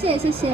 谢谢谢。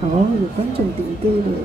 好，有观众点歌了。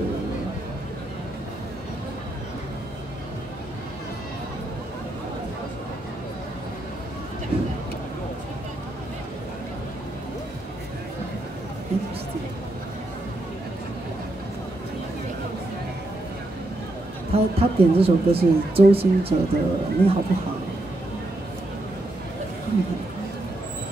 他他点这首歌是周兴哲的《你好不好》。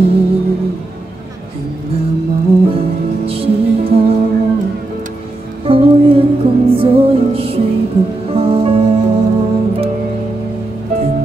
人那么爱迟到，熬夜工作又睡不好。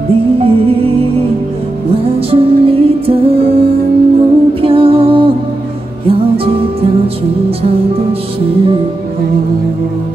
等你完成你的目标，要戒掉逞强的嗜好。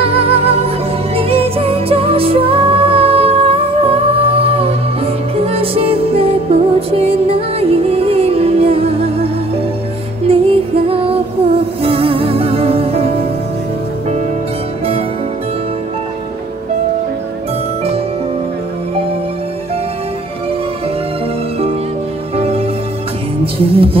知道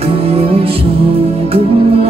快有，受不了，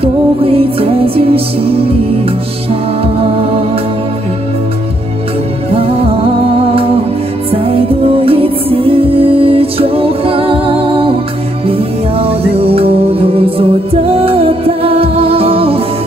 后悔在进行。拥抱再多一次就好，你要的我都做得到，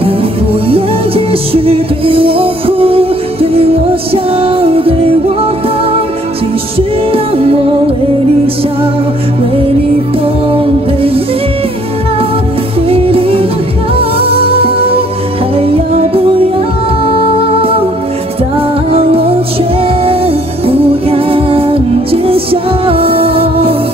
能不能继续？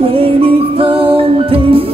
为你放，陪你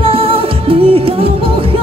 老，你好不好？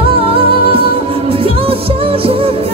我好想知道，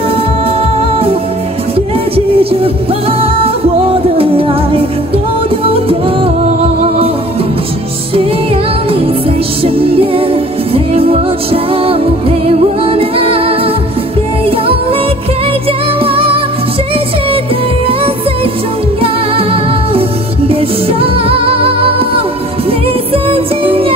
别急着放。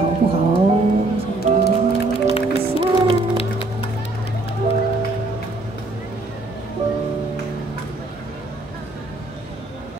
好不好》。